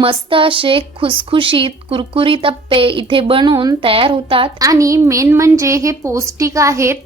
मस्त असे खुसखुशीत कुरकुरीत अप्पे इथे बनवून तयार होतात. आणि मेन म्हणजे हे पौष्टिक आहेत.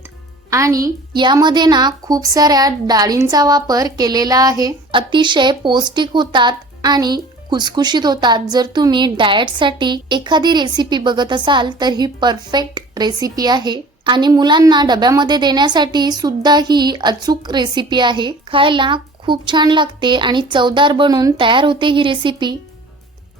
आणि यामध्ये ना खूप साऱ्या डाळींचा वापर केलेला आहे. अतिशय पौष्टिक होतात आणि खुसखुशीत होतात. जर तुम्ही डाएटसाठी एखादी रेसिपी बघत असाल तर ही परफेक्ट रेसिपी आहे. आणि मुलांना डब्यामध्ये देण्यासाठी सुद्धा ही अचूक रेसिपी आहे. खायला खूप छान लागते आणि चवदार बनून तयार होते ही रेसिपी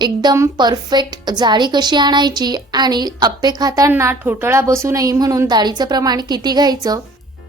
एकदम परफेक्ट जाळी कशी आणायची आणि अप्पे खाताना ठोटळा बसू नये म्हणून डाळीचं प्रमाण किती घ्यायचं?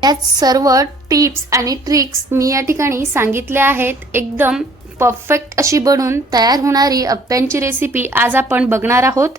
यात सर्व टिप्स आणि ट्रिक्स मी या ठिकाणी सांगितल्या आहेत. एकदम परफेक्ट अशी बनून तयार होणारी अप्प्यांची रेसिपी आज आपण बघणार आहोत.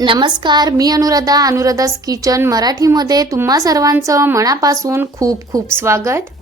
नमस्कार मी अनुराधा अनुराधास किचन मराठीमध्ये तुम्हा सर्वांचं मनापासून खूप खूप स्वागत.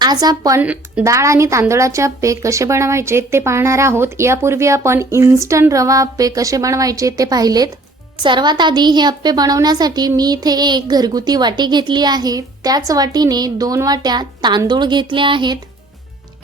आज आपण डाळ आणि तांदळाचे अप्पे कसे बनवायचे ते पाहणार आहोत. यापूर्वी आपण इन्स्टंट रवा अप्पे कसे बनवायचे ते पाहिलेत. सर्वात आधी हे अप्पे बनवण्यासाठी मी इथे एक घरगुती वाटी घेतली आहे. त्याच वाटीने दोन वाट्या तांदूळ घेतले आहेत.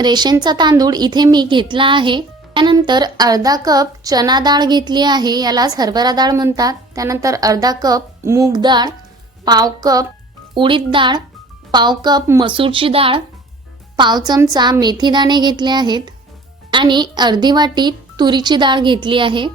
रेशनचा तांदूळ इथे मी घेतला आहे. त्यानंतर अर्धा कप चना डाळ घेतली आहे. यालाच हरभरा डाळ म्हणतात. त्यानंतर अर्धा कप मूग डाळ पाव कप उडीद डाळ पाव कप मसूरची डाळ पाव चमचा मेथी दाणे घेतले आहेत आणि अर्धी वाटी तुरीची डाळ घेतली आहे.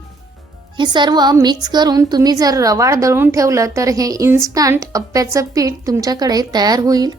हे सर्व मिक्स करून तुम्ही जर रवाळ दळून ठेवलं तर हे इन्स्टंट अप्प्याचं पीठ तुमच्याकडे तयार होईल.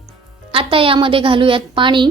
आता यामध्ये घालूयात पाणी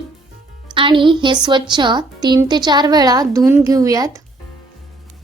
आणि हे स्वच्छ तीन ते चार वेळा धुवून घेऊयात.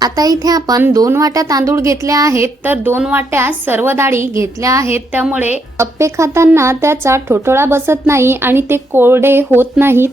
आता इथे आपण दोन वाट्या तांदूळ घेतल्या आहेत तर दोन वाट्या सर्व डाळी घेतल्या आहेत. त्यामुळे अप्पे खाताना त्याचा ठोठोळा बसत नाही आणि ते कोरडे होत नाहीत.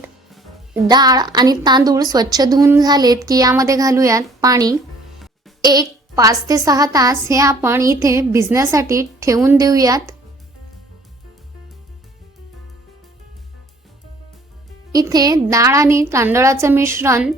डाळ आणि तांदूळ स्वच्छ धुवून झालेत की यामध्ये घालूयात पाणी. एक पाच ते सहा तास हे आपण इथे भिजण्यासाठी ठेवून देऊयात. इथे डाळ आणि तांदळाचं मिश्रण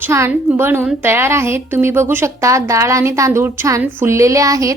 छान बनून तयार आहेत. तुम्ही बघू शकता डाळ आणि तांदूळ छान फुललेले आहेत.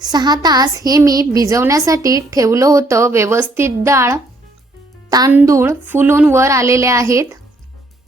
सहा तास हे मी भिजवण्यासाठी ठेवलं होतं. व्यवस्थित डाळ तांदूळ फुलून वर आलेले आहेत.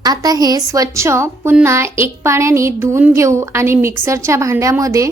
आता हे स्वच्छ पुन्हा एक पाण्याने धुवून घेऊ आणि मिक्सरच्या भांड्यामध्ये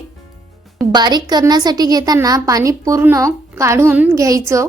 बारीक करण्यासाठी घेताना पाणी पूर्ण काढून घ्यायचं.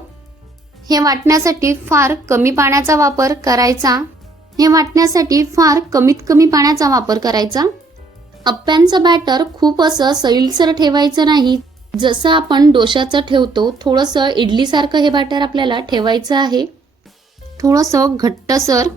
हे वाटण्यासाठी फार कमी पाण्याचा वापर करायचा. हे वाटण्यासाठी फार कमीत कमी पाण्याचा वापर करायचा. अप्प्यांचं बॅटर खूप असं सैलसर ठेवायचं नाही. जसं आपण डोशाचं ठेवतो थोडंसं इडलीसारखं हे बॅटर आपल्याला ठेवायचं आहे. थोडंसं घट्टसर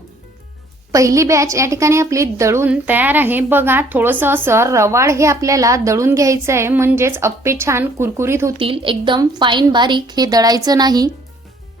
पहिली बॅच या ठिकाणी आपली दळून तयार आहे. बघा थोडंसं असं रवाळ हे आपल्याला दळून घ्यायचं आहे. म्हणजेच अप्पे छान कुरकुरीत होतील. एकदम फाईन बारीक हे दळायचं नाही.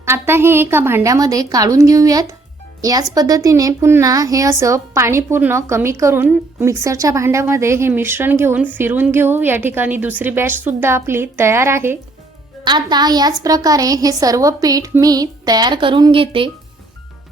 आता हे एका भांड्यामध्ये काढून घेऊयात. याच पद्धतीने पुन्हा हे असं पाणी पूर्ण कमी करून मिक्सरच्या भांड्यामध्ये हे मिश्रण घेऊन फिरून घेऊ. या ठिकाणी दुसरी बॅचसुद्धा आपली तयार आहे. आता याच प्रकारे हे सर्व पीठ मी तयार करून घेते.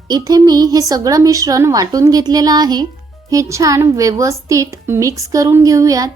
इथे मी हे सगळं मिश्रण वाटून घेतलेलं आहे. हे छान व्यवस्थित मिक्स करून घेऊयात.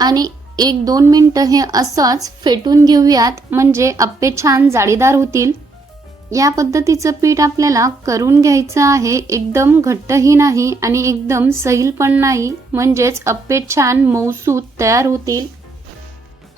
आणि एक दोन मिनटं हे असंच फेटून घेऊयात. म्हणजे अप्पे छान जाळीदार होतील. या पद्धतीचं पीठ आपल्याला करून घ्यायचं आहे. एकदम घट्टही नाही आणि एकदम सैल पण नाही. म्हणजेच अप्पे छान मऊसूत तयार होतील.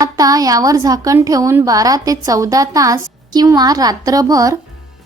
आता यावर झाकण ठेवून बारा ते चौदा तास किंवा रात्रभर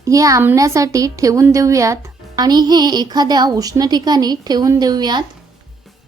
हे आंबण्यासाठी ठेवून देऊयात. आणि हे एखाद्या उष्ण ठिकाणी ठेवून देऊयात.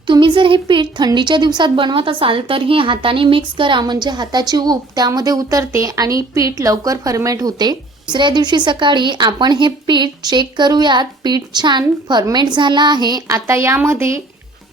तुम्ही जर हे पीठ थंडीच्या दिवसात बनवत असाल तर हे हाताने मिक्स करा. म्हणजे हाताची ऊब त्यामध्ये उतरते आणि पीठ लवकर फर्मेट होते. दुसऱ्या दिवशी सकाळी आपण हे पीठ चेक करूयात. पीठ छान फर्मेट झालं आहे. आता यामध्ये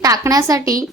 टाकण्यासाठी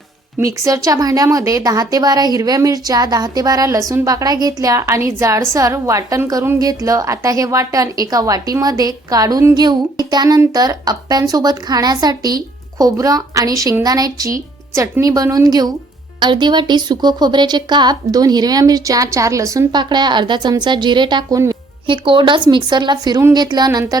मिक्सरच्या भांड्यामध्ये दहा ते बारा हिरव्या मिरच्या दहा ते बारा लसूण पाकळ्या घेतल्या आणि जाडसर वाटण करून घेतलं. आता हे वाटण एका वाटीमध्ये काढून घेऊ. त्यानंतर अप्प्यांसोबत खाण्यासाठी खोबरं आणि शेंगदाण्याची चटणी बनवून घेऊ. अर्धी वाटी सुकं खोबऱ्याचे काप दोन हिरव्या मिरच्या चार लसूण पाकळ्या अर्धा चमचा जिरे टाकून हे कोडच मिक्सरला फिरून घेतलं नंतर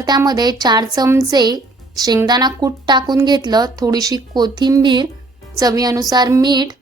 त्यामध्ये चार चमचे शेंगदाणा कूट टाकून घेतलं थोडीशी कोथिंबीर चवीनुसार मीठ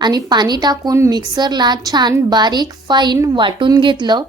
आणि पाणी टाकून मिक्सरला छान बारीक फाईन वाटून घेतलं.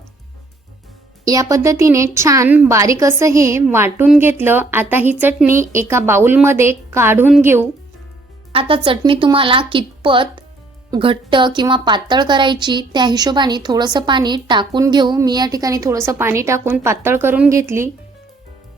या पद्धतीने छान बारीक असं हे वाटून घेतलं. आता ही चटणी एका बाऊलमध्ये काढून घेऊ. आता चटणी तुम्हाला कितपत घट्ट किंवा पातळ करायची त्या हिशोबाने थोडंसं पाणी टाकून घेऊ. मी या ठिकाणी थोडंसं पाणी टाकून पातळ करून घेतली.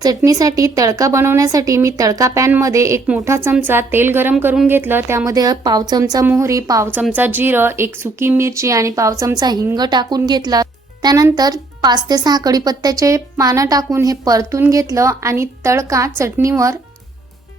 चटणीसाठी तडका बनवण्यासाठी मी तडका पॅनमध्ये एक मोठा चमचा तेल गरम करून घेतलं. त्यामध्ये पाव चमचा मोहरी पाव चमचा जिरं एक सुकी मिरची आणि पाव चमचा हिंग टाकून घेतला. त्यानंतर पाच ते सहा कढीपत्त्याचे पानं टाकून हे परतून घेतलं आणि तडका चटणीवर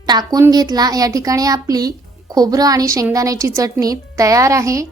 टाकून घेतला. या ठिकाणी आपली खोबरं आणि शेंगदाण्याची चटणी तयार आहे.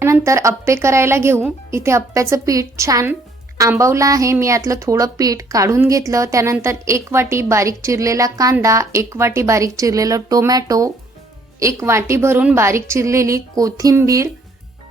त्यानंतर अप्पे करायला घेऊ. इथे अप्प्याचं पीठ छान आंबवलं आहे. मी यातलं थोडं पीठ काढून घेतलं. त्यानंतर एक वाटी बारीक चिरलेला कांदा एक वाटी बारीक चिरलेलं टोमॅटो एक वाटी भरून बारीक चिरलेली कोथिंबीर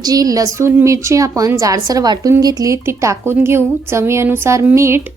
जी लसूण मिरची आपण जाडसर वाटून घेतली ती टाकून घेऊ. चवीनुसार मीठ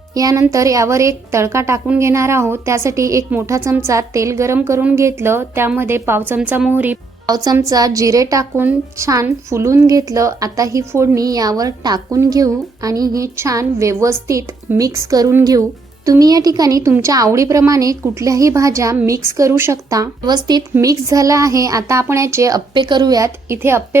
यानंतर यावर एक तडका टाकून घेणार आहोत. त्यासाठी एक मोठा चमचा तेल गरम करून घेतलं. त्यामध्ये पाव चमचा मोहरी पाव चमचा जिरे टाकून छान फुलून घेतलं. आता ही फोडणी यावर टाकून घेऊ आणि हे छान व्यवस्थित मिक्स करून घेऊ. तुम्ही या ठिकाणी तुमच्या आवडीप्रमाणे कुठल्याही भाज्या मिक्स करू शकता. व्यवस्थित मिक्स झालं आहे. आता आपण याचे अप्पे करूयात. इथे अप्पे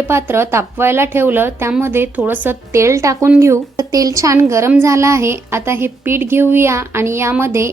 पात्र तापवायला ठेवलं. त्यामध्ये थोडंसं तेल टाकून घेऊ. तेल छान गरम झालं आहे. आता हे पीठ घेऊया आणि यामध्ये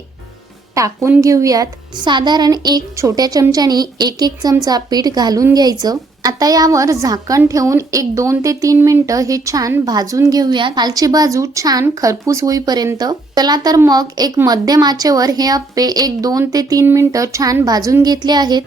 टाकून घेऊयात. साधारण एक छोट्या चमच्यानी एक एक चमचा पीठ घालून घ्यायचं. आता यावर झाकण ठेवून एक दोन ते तीन मिनिटं हे छान भाजून घेऊयात. खालची बाजू छान खरपूस होईपर्यंत. चला तर मग एक मध्यम आचेवर हे आप्पे एक दोन ते तीन मिनिटं छान भाजून घेतले आहेत.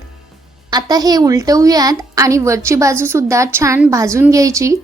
आता हे उलटवूयात आणि वरची बाजू सुद्धा छान भाजून घ्यायची.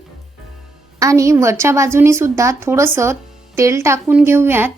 आणि वरच्या बाजूने सुद्धा थोडंसं तेल टाकून घेऊयात.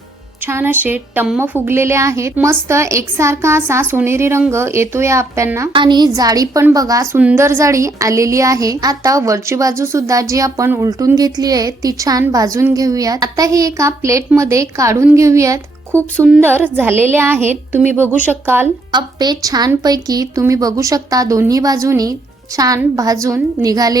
छान असे टम्म फुगलेले आहेत. मस्त एकसारखा असा सोनेरी रंग येतोय आप्यांना. आणि जाळी पण बघा सुंदर जाळी आलेली आहे. आता वरची बाजू सुद्धा जी आपण उलटून घेतली आहे ती छान भाजून घेऊयात. आता हे एका प्लेटमध्ये काढून घेऊयात. खूप सुंदर झालेले आहेत. तुम्ही बघू शकाल. अप्पे छान पैकी तुम्ही बघू शकता दोन्ही बाजूनी छान भाजून निघाले.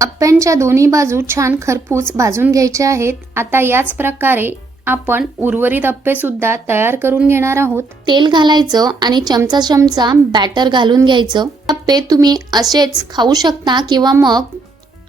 अप्प्यांच्या दोन्ही बाजू छान खरपूस भाजून घ्यायचे आहेत. आता याच प्रकारे आपण उर्वरित अप्पे सुद्धा तयार करून घेणार आहोत. तेल घालायचं आणि चमचा चमचा बॅटर घालून घ्यायचं. अप्पे तुम्ही असेच खाऊ शकता किंवा मग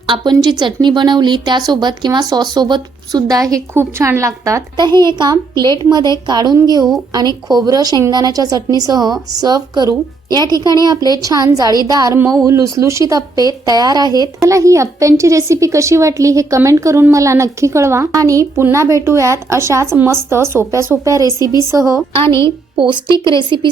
आपण जी चटणी बनवली त्यासोबत किंवा सॉस सोबत सुद्धा हे खूप छान लागतात. तर हे एका प्लेटमध्ये काढून घेऊ आणि खोबरं शेंगदाण्याच्या चटणीसह सर्व करू. या ठिकाणी आपले छान जाळीदार मऊ लुसलुशीत अप्पे तयार आहेत. मला ही अप्प्यांची रेसिपी कशी वाटली हे कमेंट करून मला नक्की कळवा. आणि पुन्हा भेटूयात अशाच मस्त सोप्या सोप्या रेसिपीसह आणि पौष्टिक रेसिपी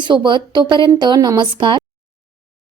सोबत तोपर्यंत नमस्कार.